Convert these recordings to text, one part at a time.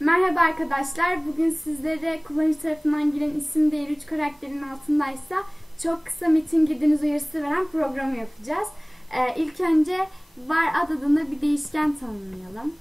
Merhaba arkadaşlar. Bugün sizlere kullanıcı tarafından giren isim değeri 3 karakterin altındaysa çok kısa metin girdiğiniz uyarısı veren programı yapacağız. Ee, ilk önce var ad adında bir değişken tanımlayalım.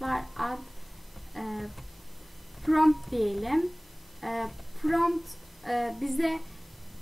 Var ad e, prompt diyelim. E, prompt e, bize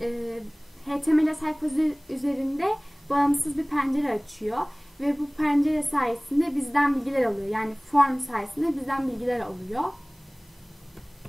e, HTML sayfası üzerinde bağımsız bir pencere açıyor ve bu pencere sayesinde bizden bilgiler alıyor. Yani form sayesinde bizden bilgiler alıyor.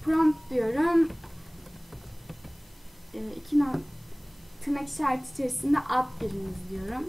Prompt diyorum. E, iki no tırnak işareti içerisinde ad giriniz diyorum.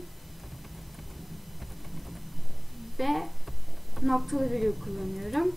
Ve noktalı virgül kullanıyorum.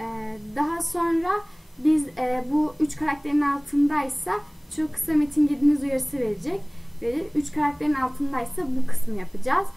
E, daha sonra biz e, bu üç karakterin altındaysa çok kısa metin girdiğiniz uyarısı verecek. Verir. Üç karakterin altındaysa bu kısmı yapacağız.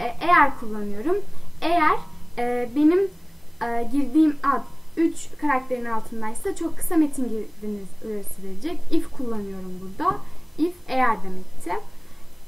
E, eğer kullanıyorum. Eğer e, benim e, girdiğim ad 3 karakterin altındaysa çok kısa metin girdiğiniz uyarısı verecek. If kullanıyorum burada. If eğer demekti.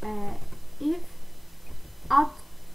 E, if ad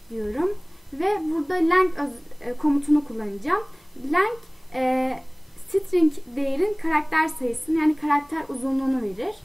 diyorum. Ve burada length e, komutunu kullanacağım. Length e, string değerin karakter sayısını yani karakter uzunluğunu verir.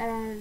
Ee,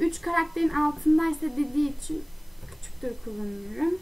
üç karakterin altındaysa dediği için küçüktür kullanıyorum.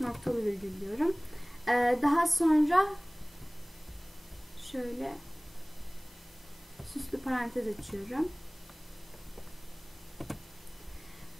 Noktalı virgül diyorum. Ee, daha sonra şöyle süslü parantez açıyorum.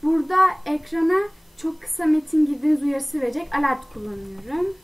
Burada ekrana çok kısa metin girdiğiniz uyarısı verecek alert kullanıyorum.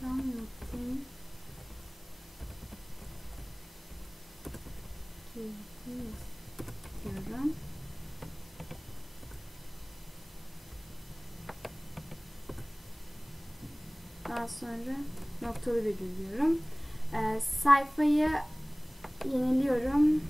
Something diyorum. Daha sonra noktalı virgül diyorum. Ee, sayfayı yeniliyorum.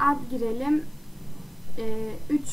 Ad girelim. 3 ee,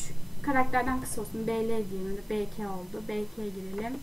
karakterden kısa olsun. BL diyelim. BK oldu. BK girelim.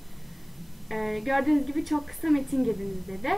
Ee, gördüğünüz gibi çok kısa metin girdiniz dedi.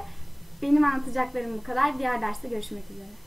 Benim anlatacaklarım bu kadar. Diğer derste görüşmek üzere.